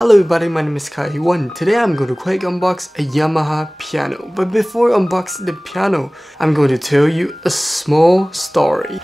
Hello everybody, my name is Kai1. Today I'm going to quick unbox a Yamaha piano. But before unboxing the piano, I'm going to tell you a small story.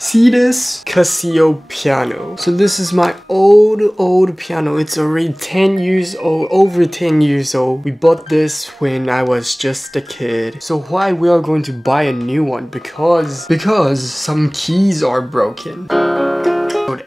See this? Casio piano. So this is my old, old piano. It's already 10 years old, over 10 years old. We bought this when I was just a kid. So why we are going to buy a new one? Because, because some keys are broken.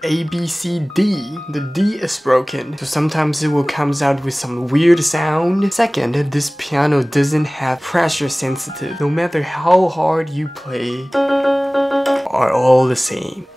A, B, C, D. The D is broken, so sometimes it will comes out with some weird sound. Second, this piano doesn't have pressure sensitive. No matter how hard you play, are all the same.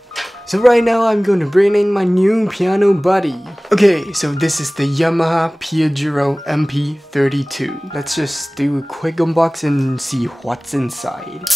So right now I'm going to bring in my new piano buddy. Okay, so this is the Yamaha Piaggero NP32. Let's just do a quick unboxing and see what's inside.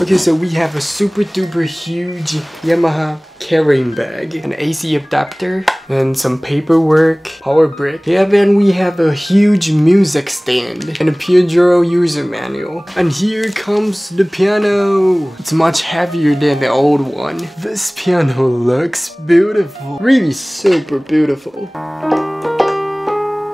Okay, so we have a super duper huge Yamaha carrying bag, an AC adapter, and some paperwork, power brick. Yeah, then we have a huge music stand and a Piaggero user manual. And here comes the piano. It's much heavier than the old one. This piano looks beautiful. Really super beautiful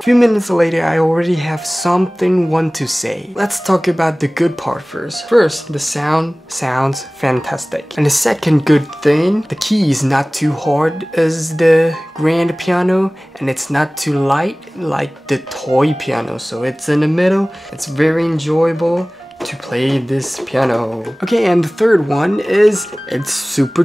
few minutes later, I already have something want to say. Let's talk about the good part first. First, the sound sounds fantastic. And the second good thing, the key is not too hard as the grand piano and it's not too light like the toy piano. So it's in the middle. It's very enjoyable to play this piano. Okay, and the third one is it's super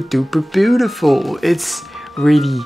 duper beautiful. It's really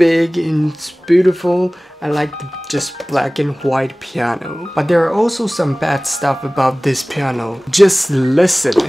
big and it's beautiful. I like the just black and white piano. But there are also some bad stuff about this piano. Just listen.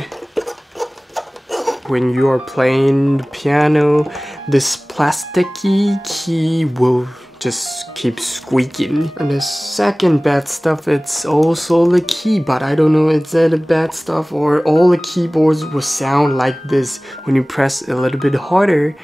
When you're playing the piano, this plasticky key will just keep squeaking. And the second bad stuff, it's also the key, but I don't know is that bad stuff or all the keyboards will sound like this when you press a little bit harder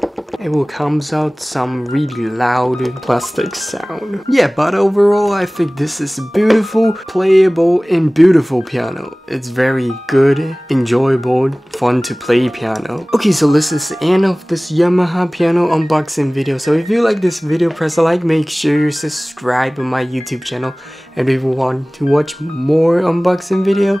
it will comes out some really loud plastic sound. Yeah, but overall I think this is beautiful, playable, and beautiful piano. It's very good, enjoyable, fun to play piano. Okay, so this is the end of this Yamaha piano unboxing video. So if you like this video, press a like, make sure you subscribe on my YouTube channel. And if you want to watch more unboxing video,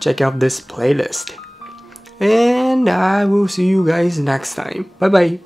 check out this playlist. And I will see you guys next time. Bye bye.